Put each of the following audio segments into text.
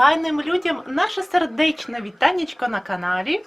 файним людям наше сердечне вітанечко на каналі.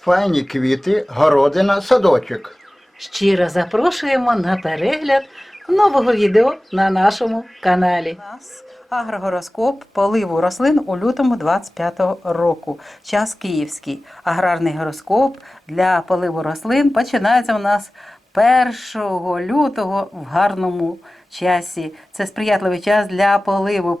Файні квіти, городина, садочок. Щиро запрошуємо на перегляд нового відео на нашому каналі. Нас агрогороскоп поливу рослин у лютому 25-го року. Час київський. Аграрний гороскоп для поливу рослин починається у нас 1 лютого в гарному часі. Це сприятливий час для поливу,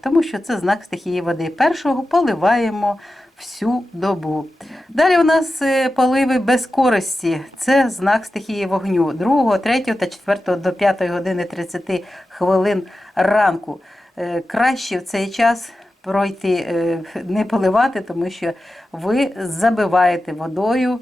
тому що це знак стихії води. Першого поливаємо всю добу. Далі у нас е, поливи без користі. Це знак стихії вогню. 2, 3 та 4 до 5 години 30 хвилин ранку. Е, Краще в цей час пройти, е, не поливати, тому що ви забиваєте водою,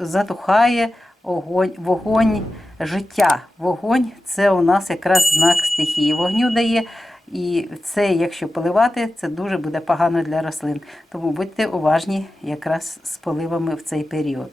затухає огонь, вогонь життя. Вогонь це у нас якраз знак стихії. Вогню дає. І це, якщо поливати, це дуже буде погано для рослин. Тому будьте уважні якраз з поливами в цей період.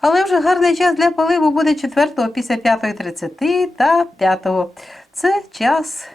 Але вже гарний час для поливу буде 4 після 5.30 та 5. Це час,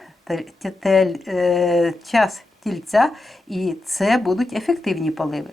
е, час тільця, і це будуть ефективні поливи.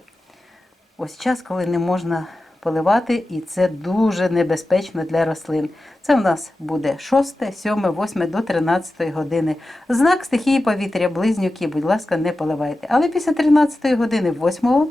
Ось час, коли не можна поливати, і це дуже небезпечно для рослин. Це в нас буде 6, 7, 8 до 13 години. Знак стихії повітря, близнюки, будь ласка, не поливайте. Але після 13 години 8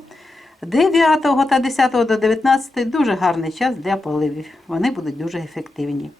9 та 10 до 19 дуже гарний час для поливів. Вони будуть дуже ефективні.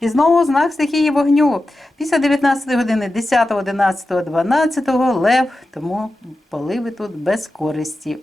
І знову знак стихії вогню. Після 19 години 10, 11, 12 лев, тому поливи тут без користі.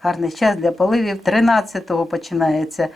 Гарний час для поливів. 13-го починається,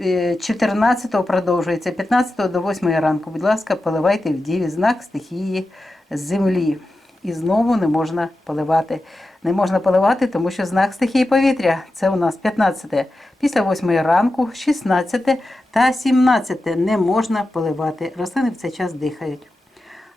е, 14-го продовжується, 15-го до 8 ранку. Будь ласка, поливайте в діві знак стихії землі. І знову не можна поливати. Не можна поливати, тому що знак стихії повітря це у нас 15. Після 8 ранку, 16 та 17 не можна поливати. Рослини в цей час дихають.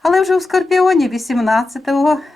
Але вже у Скорпіоні 18,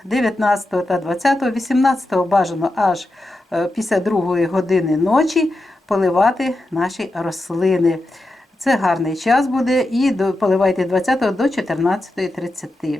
19 та 20, 18 бажано аж е, після 2 години ночі поливати наші рослини. Це гарний час буде і поливайте 20 до 14.30.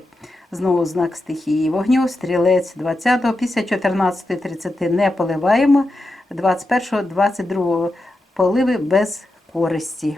Знову знак стихії вогню, стрілець 20, після 14.30 не поливаємо, 21, 22 поливи без користі.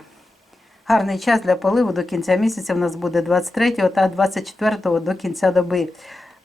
Гарний час для поливу до кінця місяця в нас буде 23 та 24 до кінця доби.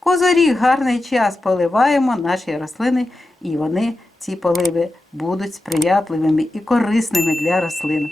Козоріг, гарний час поливаємо наші рослини, і вони, ці поливи, будуть сприятливими і корисними для рослин.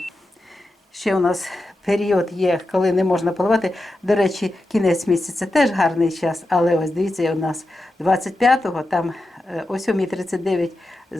Ще у нас період є, коли не можна поливати. До речі, кінець місяця теж гарний час, але ось дивіться, у нас 25-го, там е, о 7.39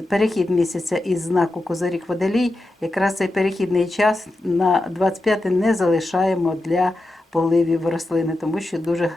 перехід місяця із знаку Козирік Водолій. Якраз цей перехідний час на 25 не залишаємо для поливів рослини, тому що дуже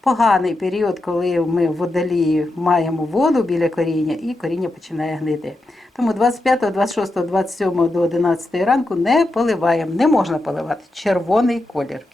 поганий період, коли ми в водолії маємо воду біля коріння і коріння починає гнити. Тому 25, 26, 27 до 11 ранку не поливаємо, не можна поливати червоний колір.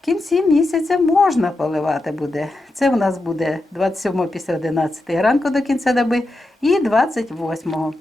В кінці місяця можна поливати буде. Це в нас буде 27 після 11 ранку до кінця доби і 28.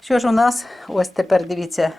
Що ж у нас? Ось тепер дивіться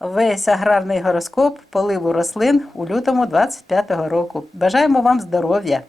весь аграрний гороскоп поливу рослин у лютому 25-го року. Бажаємо вам здоров'я.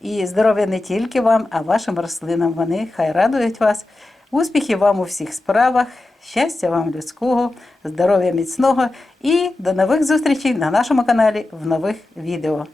І здоров'я не тільки вам, а вашим рослинам. Вони хай радують вас. Успіхів вам у всіх справах, щастя вам людського, здоров'я міцного і до нових зустрічей на нашому каналі в нових відео.